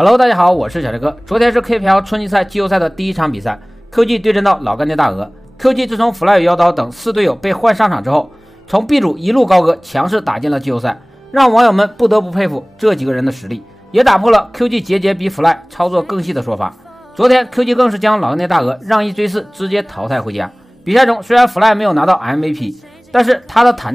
Hello，大家好，我是小雷哥。昨天是 KPL 春季赛季后赛的第一场比赛，QG 对阵到老干爹大鹅。QG 自从 Fly 与妖刀等四队友被换上场之后，从 B 组一路高歌，强势打进了季后赛，让网友们不得不佩服这几个人的实力，也打破了 QG 节节比 Fly 操作更细的说法。昨天 QG 更是将老干爹大鹅让一追四，直接淘汰回家。比赛中虽然 Fly 没有拿到 MVP，但是他的坦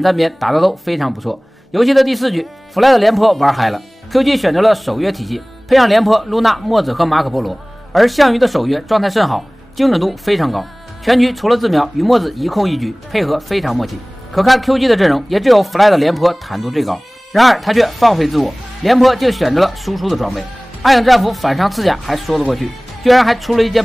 战边打得都非常不错。游戏的第四局，Fly 的廉颇玩嗨了，QG 选择了守约体系。配上廉颇、露娜、墨子和马可波罗，而项羽的守约状态甚好，精准度非常高。全局除了自瞄与墨子一控一局，配合非常默契。可看 QG 的阵容，也只有 Fly 的廉颇坦度最高。然而他却放飞自我，廉颇竟选择了输出的装备。暗影战斧反伤刺甲还说得过去，居然还出了一件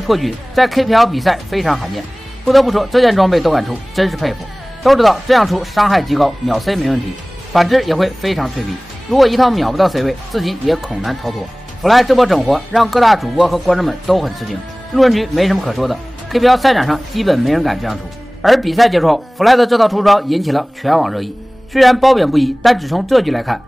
破军，在 KPL 比赛非常罕见。不得不说，这件装备都敢出，真是佩服。都知道这样出伤害极高，秒 C 没问题，反之也会非常脆皮。如果一套秒不到 C 位，自己也恐难逃脱。弗莱这波整活让各大主播和观众们都很吃惊，路人局没什么可说的，KPL 赛场上基本没人敢这样出。而比赛结束后，弗莱的这套出装引起了全网热议。虽然褒贬不一，但只从这局来看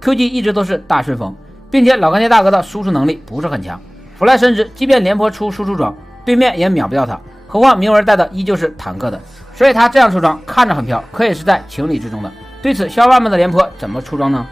，QG 一直都是大顺风，并且老干爹大哥的输出能力不是很强。弗莱深知，即便廉颇出输出装，对面也秒不掉他，何况铭文带的依旧是坦克的，所以他这样出装看着很飘，可也是在情理之中的。对此，小伙伴们的廉颇怎么出装呢？